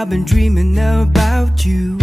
I've been dreaming about you.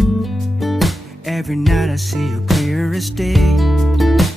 Every night I see you clear as day.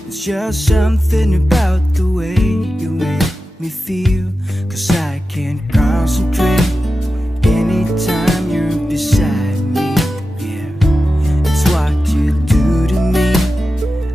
It's just something about the way you make me feel. Cause I can't concentrate anytime you're beside me. Yeah, it's what you do to me.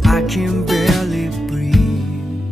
I can barely breathe.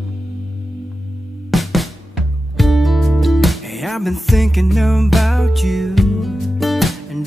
Hey, I've been thinking about you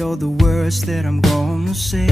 all the words that I'm gonna say.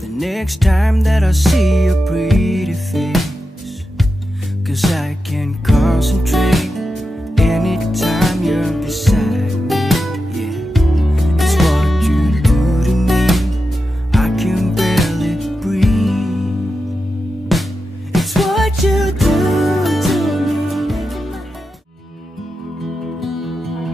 The next time that I see your pretty face, cause I can't concentrate anytime you're beside me.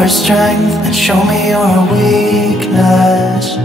Your strength and show me your weakness.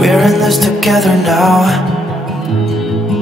We're in this together now.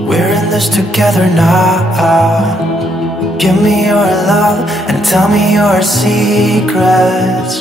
We're in this together now. Give me your love and tell me your secrets.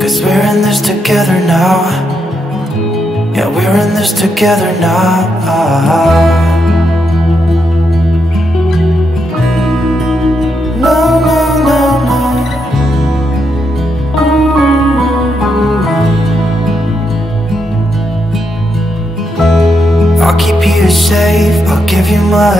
Cause we're in this together now. Yeah, we're in this together now. Safe, I'll give you my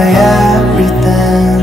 everything.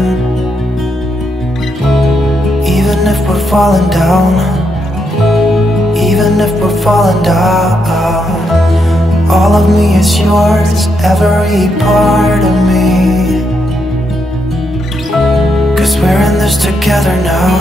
Even if we're falling down, even if we're falling down, all of me is yours, every part of me. Cause we're in this together now.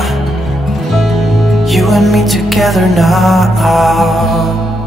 You and me together now.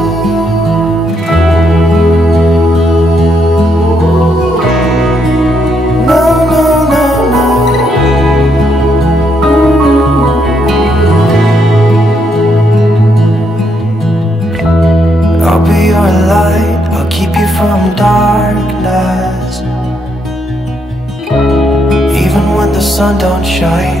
Sun don't shine,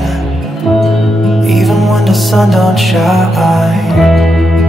even when the sun don't shine.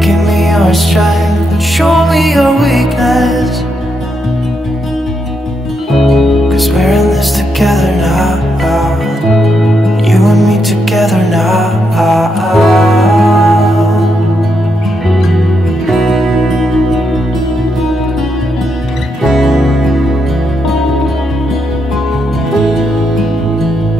Give me your strength show me your weakness.